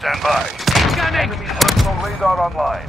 stand by. Incoming! Enemy personal radar online.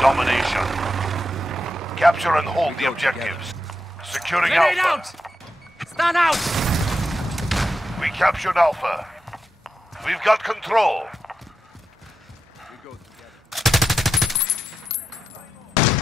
Domination. Capture and hold the objectives. Securing Grenade Alpha. out! Stun out! We captured Alpha. We've got control.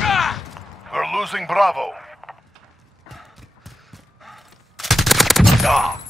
Ah! We're losing Bravo. Ah.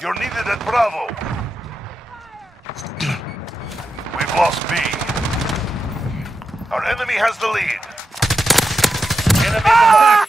You're needed at Bravo. We've lost B. Our enemy has the lead. Enemy ah!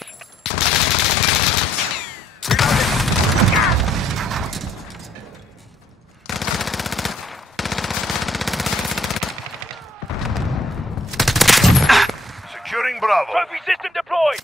Securing Bravo. Trophy system deployed!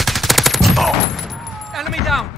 Oh. Enemy down!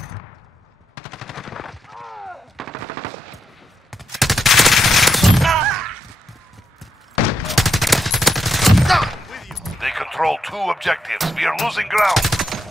They control two objectives. We are losing ground.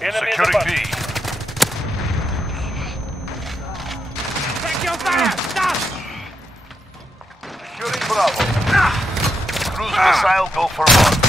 Enemy in Securing. B. Take your fire! Stop! Securing Bravo. Ah. Cruise missile, go for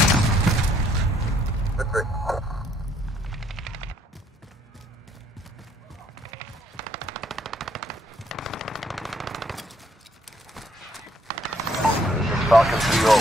Falcon 3-0.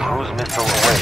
Cruise missile away.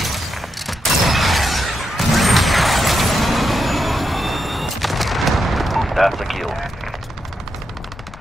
That's a kill.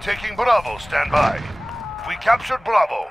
Taking Bravo, stand by. We captured Bravo.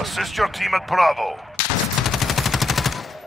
Assist your team at Bravo.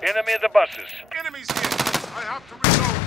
Enemy at the buses. Enemies here. I have to reload.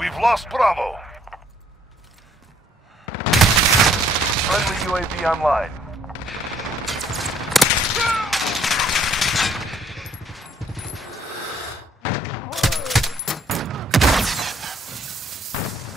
We've lost Bravo. Friendly UAV online.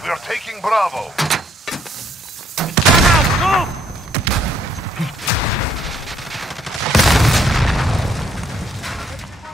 We are taking Bravo. Stun out! Move!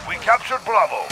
We captured Bravo.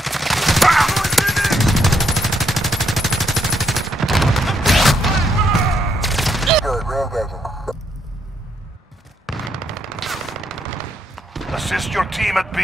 Assist your team at B.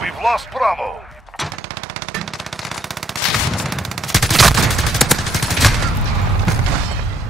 We've lost Bravo.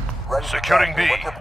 Ready for Securing taxi. B. What's your-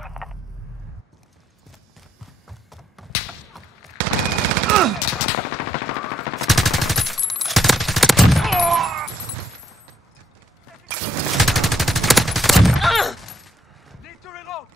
Need to reload!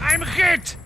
I'm hit!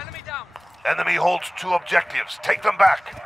Enemy down! Enemy holds two objectives. Take them back.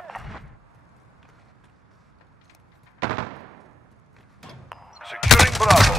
Securing Bravo.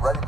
Ready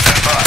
Stand by.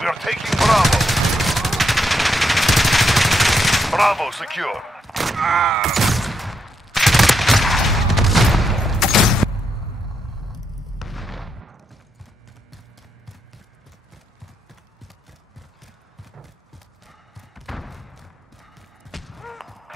We are taking Bravo. Bravo secure. Ah.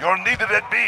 You're needed at B.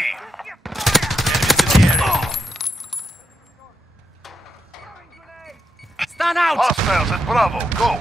Stand out! Hostiles at Bravo. Go.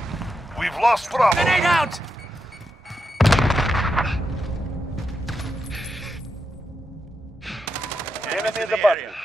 We've lost Bravo. Grenade out! Enemy at the buses.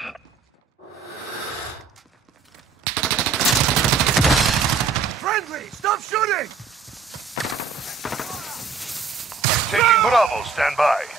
Friendly! Stop shooting! Taking Bravo. Stand by.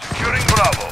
Securing Bravo.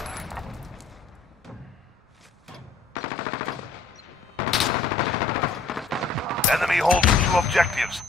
Enemy holds two objectives.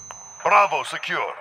Bravo secure.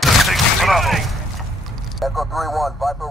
Taking Bravo. Echo 3-1, Viper.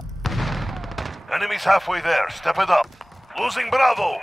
Enemy's halfway there. Step it up. Losing Bravo.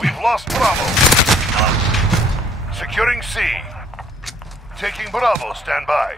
We've lost Bravo. Securing C. Taking Bravo. Stand by.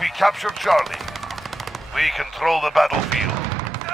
We captured Charlie. We control the battlefield.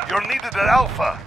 You're needed at Alpha.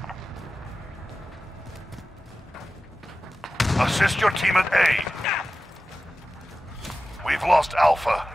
Assist your team at A. We've lost Alpha.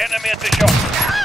Enemy at the shop.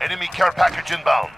Enemy care package inbound.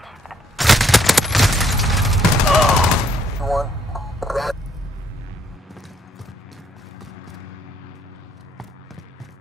2-1.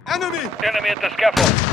Enemy! Enemy at the scaffold.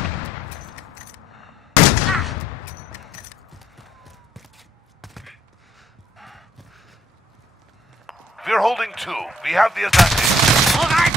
We're holding two. We have the advantage. All right.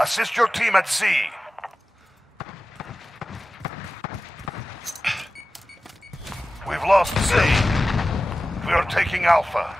Assist your team at C. We've lost C. We are taking Alpha.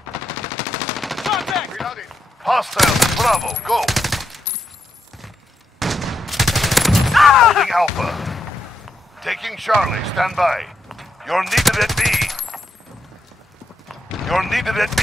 Reloading. Hostiles Bravo, go! Holding Alpha. Taking Charlie, stand by. You're needed at B. You're needed at B.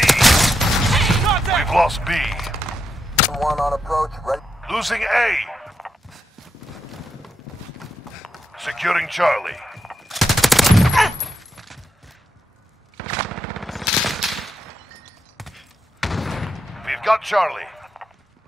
We've lost B. 1 on approach, ready. Losing A. Securing Charlie. We've got Charlie.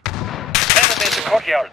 Enemy at the courtyard.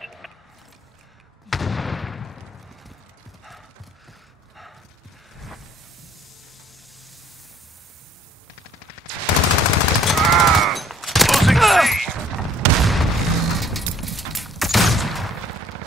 Losing ah!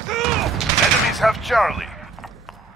C. Enemies have Charlie.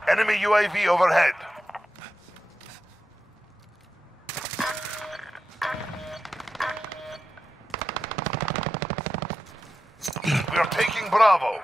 Enemy UAV overhead. We are taking Bravo.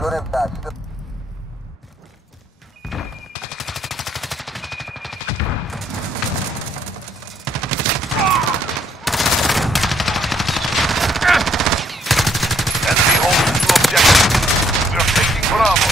Good impact. Still Enemy holds two objectives. We are taking Bravo.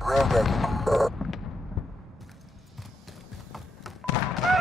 re-engaging.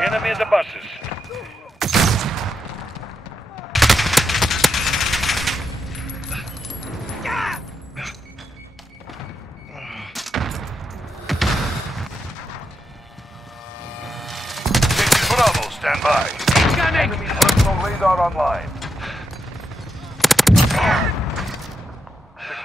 Enemy at the buses. Taking Bravo. Stand by. Coming. Enemy personal radar online.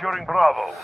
Securing Bravo.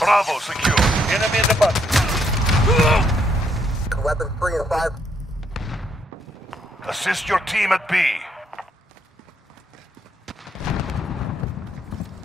Bravo secure. Enemy at the buses. Weapons free in 5. Assist your team at B.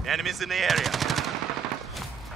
Enemies in the area.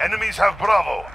Enemies have Bravo.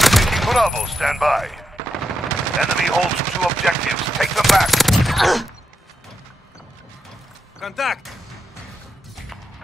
Taking Bravo, stand by. Enemy holds two objectives. Take them back. Contact!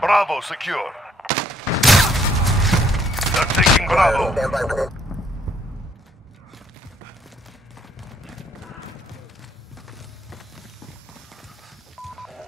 Bravo secure. They're taking Bravo. Stand by for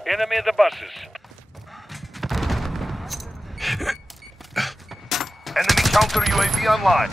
Enemy at the buses. Enemy counter UAV online.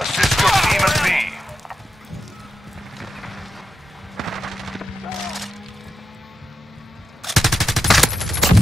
Assist your team at B.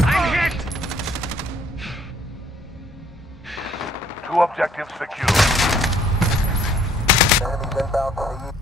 I'm hit. Two objectives secure. Enemies inbound from the east.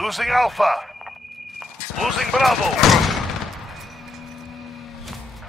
Losing Alpha. Losing Bravo.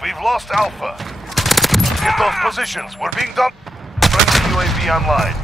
We've lost Alpha. Get those positions. We're being dumped. Friendly UAV online.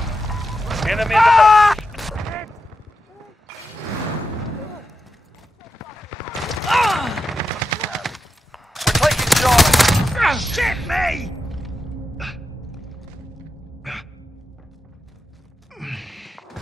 Enemy in the buses. We're taking Charlie. Oh, shit me!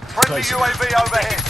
Friendly UAV overhead.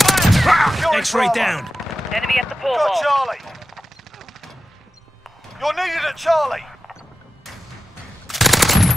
Ah! Securing X-ray down. Enemy at the pool Got. Charlie. You're needed at Charlie.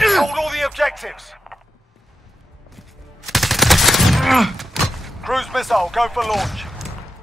Hold all the objectives. Cruise missile, go for launch.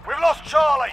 We've lost Charlie.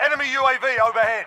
Enemy UAV overhead.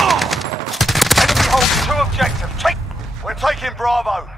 Oh! Enemy holds two objectives. Take. We're taking Bravo.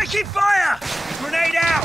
Taking fire! Grenade out!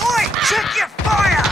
Oi! Check your fire!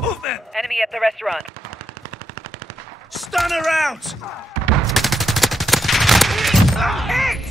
Movement! Enemy at the restaurant. Stunner out! Hit!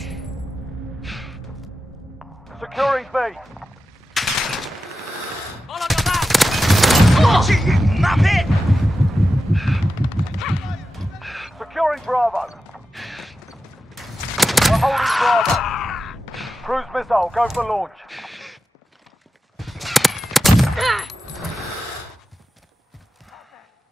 Securing B. Gee, you muppet! Securing Bravo. We're holding Bravo. Cruise missile, go for launch.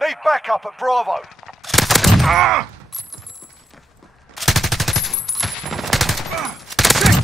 Need backup at Bravo.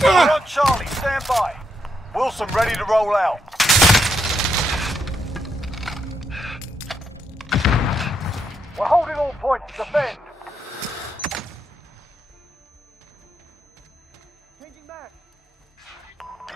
We're on Charlie, stand by. Wheelson ready to roll out. We're holding all points. Defend.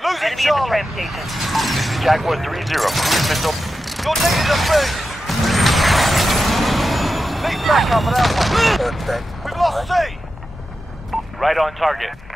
Losing Enemy at the Charlie. tram station. Jaguar 3-0. Cruise missile. You're needed at B. Need backup at Alpha. Third. We've lost C. Right on target.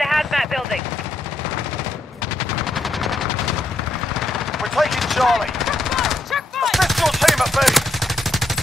The hazmat building. We're taking Charlie. Assist your team at B.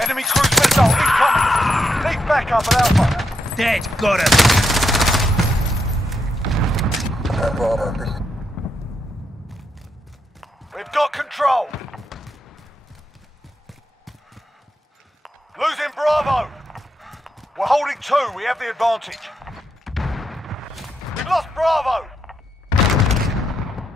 Enemy cruise missile incoming. Need backup at Alpha. Dead, got him. Bravo. We've got control. Losing Bravo. We're holding two. We have the advantage. We've lost Bravo.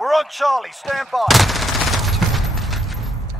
We're on Charlie. Stand by.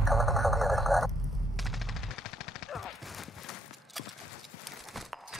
coming from the other side.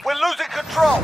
We're losing control.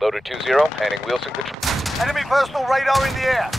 Loader 2-0, handing Wheelson control. Enemy personal radar in the air.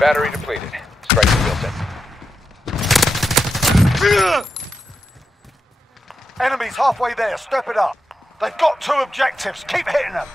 Battery depleted. Strike Wheelson. Enemies halfway there. Step it up. They've got two objectives. Keep hitting them.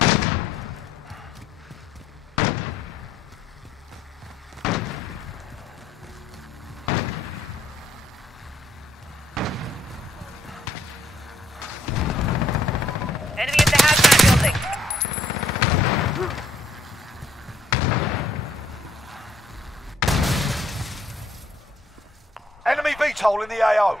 Hole in the AO.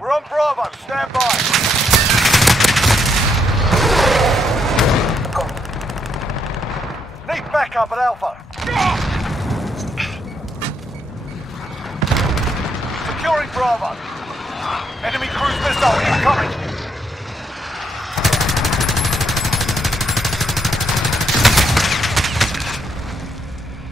We're on Bravo. Stand by. Need backup at Alpha. Securing Bravo. Enemy cruise missile incoming.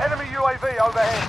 Enemy UAV overhead.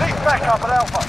Need backup at Alpha.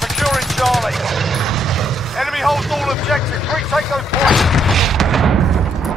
Securing Charlie. Enemy holds all objectives. Retake those points.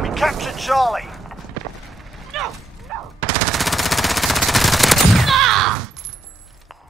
We captured Charlie.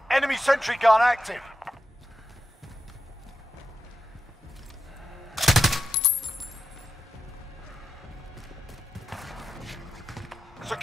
Enemy sentry gun active.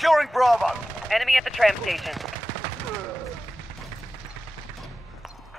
Securing Bravo. Enemy at the tram station.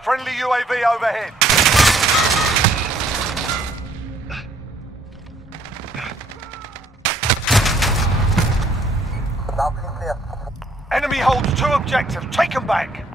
Friendly UAV overhead. Balcony clear. Enemy holds two objectives. Take them back.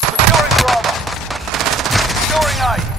Securing Bravo. Securing A.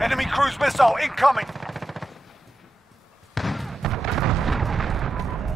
Enemy cruise missile incoming.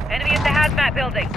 Enemy at the hazmat building.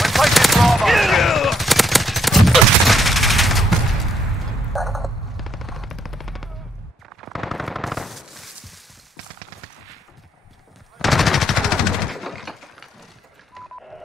We're taking Bravo.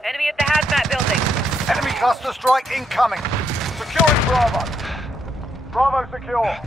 Enemy at the hazmat building. Enemy cluster strike incoming. Securing Bravo. Bravo secure.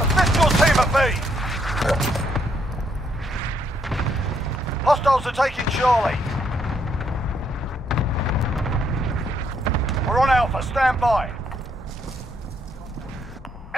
Assist your team at B. Hostiles are taking Charlie. We're on Alpha. Stand by.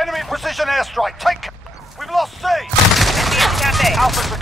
Enemy precision airstrike. Take. We've lost C. Enemy at the cafe.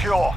Alpha secure.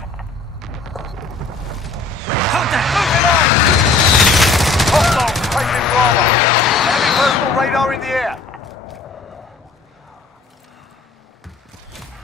Hostiles taking Bravo. Enemy personal radar in the air.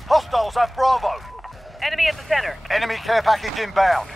Hostiles have Bravo. Enemy at the center. Enemy care package inbound.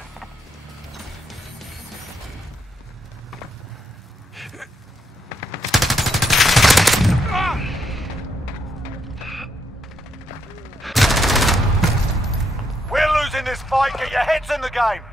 We're this fight. Get your heads in the game.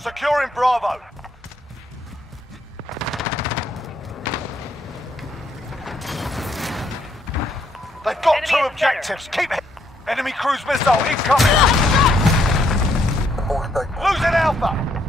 Securing Bravo. They've got Enemy two at the center. objectives. Keep it. Enemy cruise missile incoming. Losing Alpha.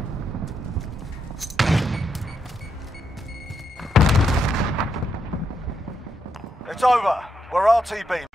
It's over. RTB.